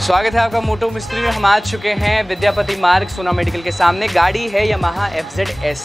स्वागत है आपका मोटो मिस्त्री में। हम आ चुके हैं विद्यापति मार्ग सोना मेडिकल के सामने। गाड़ी है Yamaha F Z S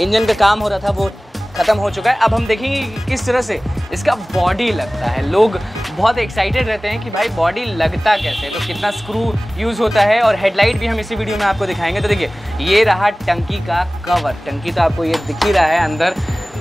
engine का काम हो रहा था, वो ख़त्म हो चुका है। अब हम देखेंगे किस तरह से इसका बॉडी लगता है। लोग बहुत एक्साइटेड रहते हैं कि भाई बॉडी लगता कैसे? तो कितना स्क्रू यूज़ होता है और हेडलाइट भी हम इसी वीडियो में आपको दिखाएँगे। तो देखिए, ये रहा टंकी का कवर टंकी तो आपको ये दिख ही रहा है, अंदर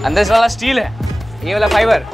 अंदर वाला स्टील है। ये वाला फाइबर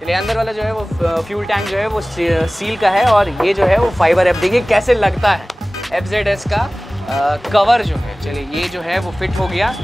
चलिए, अंदर वाला जो है वो फ्यूल टैंक जो है वो सील का है और ये जो है वो फाइबर है। देखिए कैसे लगता है। एफ़ का कवर जो है। चलिए, ये जो है वो फिट हो गया।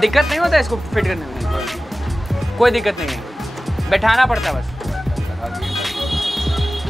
दिक्कत नहीं होता इसको फिट करने में? कोई दिक्कत नहीं है। बैठाना पड़ता है बस।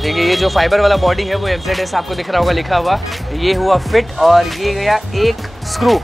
देखिए ये जो फाइबर वाला बॉडी है वो एफ़ एस आपको दिख रहा होगा लिखा हुआ। ये हुआ फिट और ये गया एक स्क्रू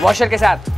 वॉशर के साथ।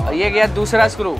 और ये गया दूसरा स्क्रू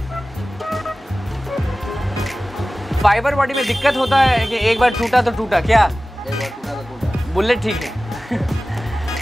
फाइबर बॉडी में दिक्कत होता है कि एक बार टूटा तो टूटा क्या? बुलेट ठीक है।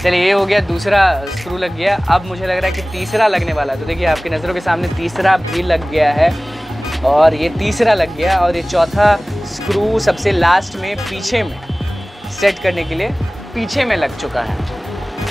चलिए ये हो गया दूसरा स्क्रू लग गया। अब मुझे लग रहा है कि तीसरा लगने वाला है। तो देखिए आपकी नज़रों के सामने तीसरा भी लग गया है। और ये तीसरा लग गया और ये चौथा स्क्रू सबसे लास्ट में पीछे में सेट करने के लिए पीछे में लग चुका है।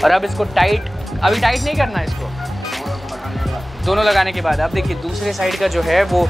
और अब इसको टाइट अभी टाइट नहीं करना है इसको। दोनों लगाने के बाद अब देखिए दूसरे साइड का जो है वो आ,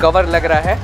कवर लग रहा है।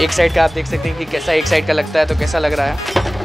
एक साइड का आप देख सकते हैं कि कैसा एक साइड का लगता है तो कैसा लग रहा है।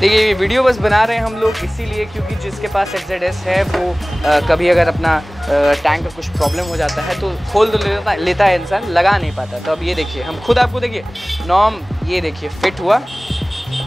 देखिए ये वीडियो बस बना रहे हैं हम लोग इसीलिए क्योंकि जिसके पास एफ़ है वो अ, कभी अगर अपना अ, टैंक का कुछ प्रॉब्लम हो जाता है तो खोल तो लेता लेता है इंसान लगा नहीं पाता तो अब ये देखिए हम खुद आपको देखिए नॉर्म ये देखिए फिट हुआ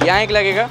यहाँ एक लगेगा।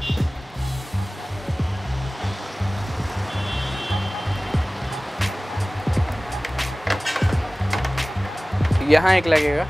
यहाँ एक लगेगा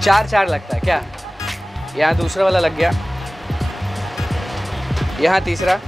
चार चार लगता है क्या? यहाँ दूसरा वाला लग गया। यहाँ तीसरा।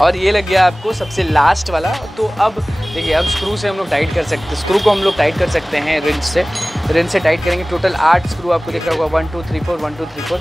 और ये लग गया आपको सबसे लास्ट वाला। तो अब देखिए अब स्क्रू से हम लोग टाइट कर सकते स्क्रू को हम लोग टाइट कर सकते हैं रिंच से। रिंच से टाइट करेंगे। टोटल आठ स्क्रू आपको दिख रहा होगा। One two three four one two three four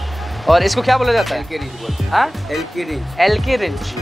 और इसको क्या बोला जाता है? के रिंच हाँ। L key wrench L key wrench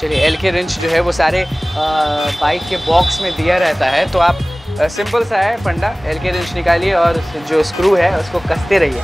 चलिए एल के रिंच जो है वो सारे बाइक के बॉक्स में दिया रहता है। तो आप सिंपल सा है, फंडा एल के रिंच निकालिए और जो स्क्रू है, उसको कसते रहिए।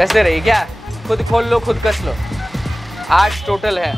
कसते रहिए क्या? खुद खोल लो, खुद कस लो। आठ टोटल है।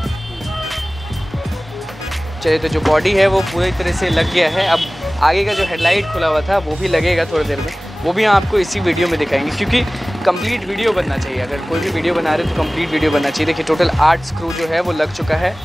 चलिए तो जो बॉडी है, वो पूरी तरह से लग गया है। अब आगे का जो हेडलाइट खुला हुआ था, वो भी लगेगा थोड़ी देर में। वो भी हम आपको इसी वीडियो में दिखाएँगे, क्योंकि कंप्लीट वीडियो बनना चाहिए। अगर कोई भी वीडियो बना रहे तो कंप्लीट वीडियो बनना चाहिए। देखिए टोटल आठ स्क्रू जो है, वो लग चुका है।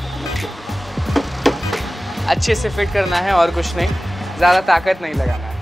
अच्छे से फिट करना है, और कुछ नहीं। ज़्यादा ताकत नहीं लगाना है।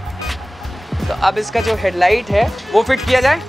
तो अब इसका जो हेडलाइट है, वो फिट किया जाए।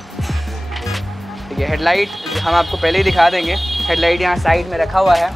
देखिए हेडलाइट हम आपको पहले ही दिखा देंगे। हेडलाइट यहाँ साइड में रखा हुआ है।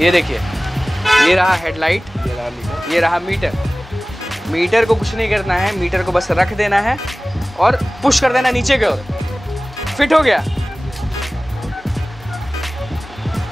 ये देखिए, ये रहा हेडलाइट ये रहा मीटर मीटर को कुछ नहीं करना है मीटर को बस रख देना है और पुश कर देना नीचे की ओर। फिट हो गया।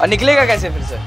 और निकलेगा कैसे फिर से?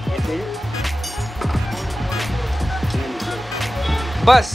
बस।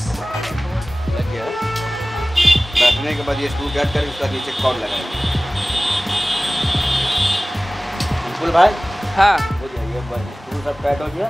लग गया बैठने के बाद ये स्क्रू कट करके उसका नीचे कॉर्ड लगाएँगे? बिल्कुल भाई? हाँ। हो बस स्क्रू सब टाइट हो गया।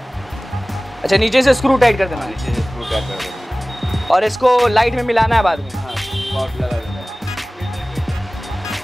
अच्छा नीचे से स्क्रू टाइट कर देना। नीचे से स्क्रू टाइट कर देंगे और इसको लाइट में मिलाना है बाद में। हाँ कॉर्ड लगा देना।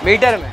मीटर में।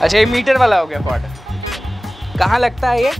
अच्छा ये मीटर वाला हो गया कॉर्ड कहाँ लगता है ये?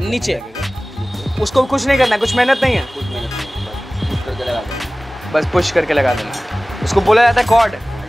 नीचे। उसको कुछ नहीं करना है कुछ मेहनत नहीं है। कुछ मेहनत नहीं है, बस पुश करके लगा देना। उसको बोला जाता है कॉर्ड हाँ,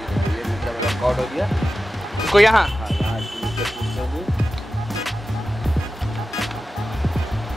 कॉर्ड हो गया। उसको यहाँ। हाँ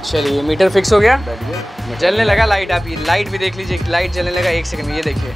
चलिए मीटर फिक्स हो गया। जलने लगा लाइट आप ये लाइट भी देख लीजिए लाइट जलने लगा एक सेकंड में ये देखिए।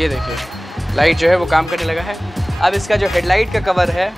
ये देखिए लाइट जो है वो काम करने लगा है। अब इसका जो हेडलाइट का कवर है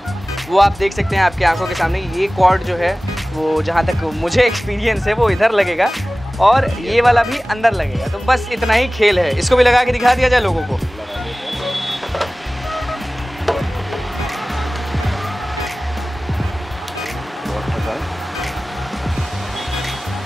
वो आप देख सकते हैं आपकी आँखों के सामने ये कॉर्ड जो है वो जहाँ तक मुझे एक्सपीरियंस है, वो इधर लगेगा और ये वाला भी अंदर लगेगा। तो बस इतना ही खेल है। इसको भी लगा के दिखा दिया जाए लोगों को।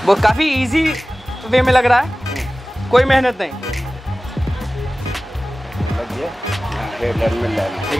वो काफ़ी इजी वे में लग रहा है। कोई मेहनत नहीं।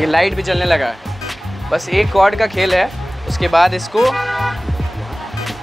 लाइट भी चलने लगा है। बस एक कॉर्ड का खेल है। उसके बाद इसको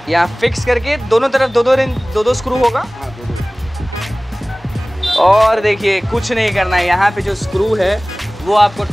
यहाँ फिक्स करके दोनों तरफ़ दो दो रिंग दो दो स्क्रू होगा? हाँ दो दो और देखिए कुछ नहीं करना है। यहाँ पे जो स्क्रू है वो आपको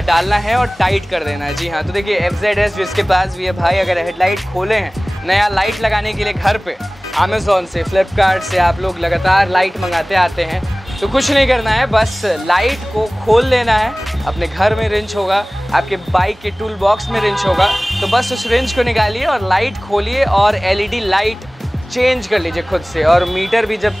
डालना है और टाइट कर देना है। जी हाँ तो देखिए एफ़ जेड एस जिसके पास भी है। भाई अगर हेडलाइट खोले हैं नया लाइट लगाने के लिए घर पे अमेज़ोन से फ्लिपकार्ट से आप लोग लगातार लाइट मंगाते आते हैं तो कुछ नहीं करना है, बस लाइट को खोल लेना है। अपने घर में रेंज होगा, आपके बाइक के टूल बॉक्स में रेंज होगा। तो बस उस रेंज को निकालिए और लाइट खोलिए और एलईडी लाइट चेंज कर लीजिए खुद से। और मीटर भी जब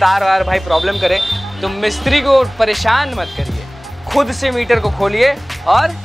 तार वार भाई प्रॉब्लम करे तो मिस्त्री को परेशान मत करिए। खुद से मीटर को खोलिए और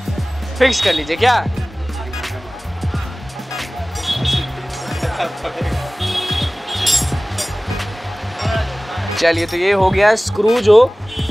फिक्स कर लीजिए, क्या? चलिए तो ये हो गया स्क्रू जो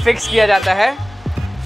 फिक्स किया जाता है।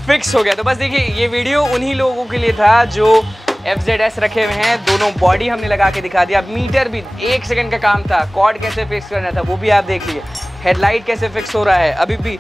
फिक्स हो गया। तो बस देखिए ये वीडियो उन्हीं लोगों के लिए था जो एफ़ जेड एस रखे हुए हैं। दोनों बॉडी हमने लगा के दिखा दिया। मीटर भी एक सेकंड का काम था। कॉर्ड कैसे फिक्स करना था वो भी आप देख लिए हेडलाइट कैसे फिक्स हो रहा है अभी भी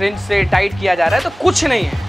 रिंच से टाइट किया जा रहा है तो कुछ नहीं है।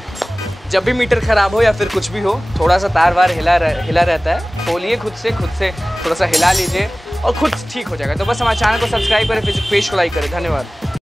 जब भी मीटर ख़राब हो या फिर कुछ भी हो थोड़ा सा तार वार हिला रह, हिला रहता है। खोलिए खुद से खुद से थोड़ा सा हिला लीजिए और खुद ठीक हो जाएगा। तो बस हमारे चैनल को सब्सक्राइब करें फेसबुक पेज को लाइक करें। धन्यवाद।